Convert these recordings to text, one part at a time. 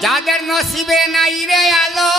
যাদের নসিবে নাই রে আলো।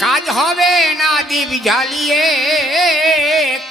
কাজ হবে না দ্বীপ ঝালিয়ে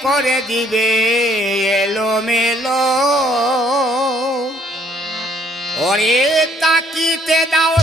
করে দিবে এলো মেলো ওরে তাকিতে দাও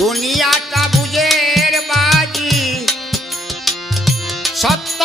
দুনিয়াটা বুঝের বাজি। সত্য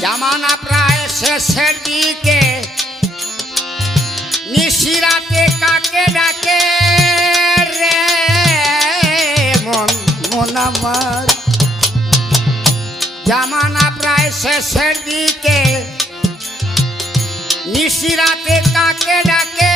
জামানা প্রায় শেষের দিকে। নিশিরাতে কাকে ডাকে রে? মন মন আমার। জামানা প্রায় শেষের দিকে। নিশিরাতে কাকে ডাকে?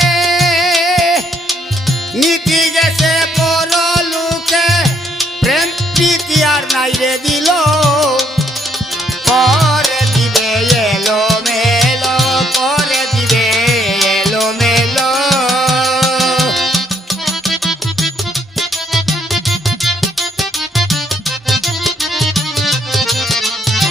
নীতি গেছে পরলুকে প্রেম প্রীতি আর নাই রে দিল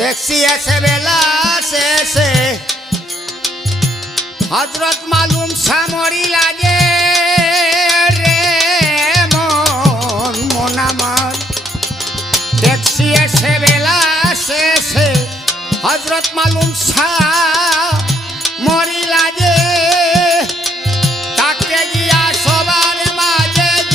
দেখছি এসে বেলা শেষে। হজরত মালুম সামরি লাগে রে মন মন আমার। দেখছি এসে বেলা শেষে হজরত মালুম সা